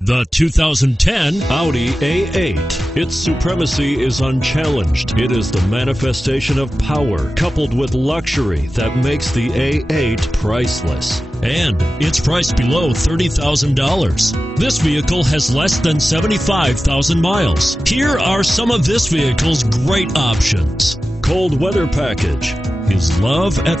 The 2010 Audi A8. Its supremacy is unchallenged. It is the manifestation of power coupled with luxury that makes the A8 priceless. And it's priced below $30,000. This vehicle has less than 75,000 miles. Here are some of this vehicle's great options. Cold weather package. Is love at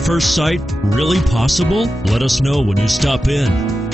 first sight really possible? Let us know when you stop in.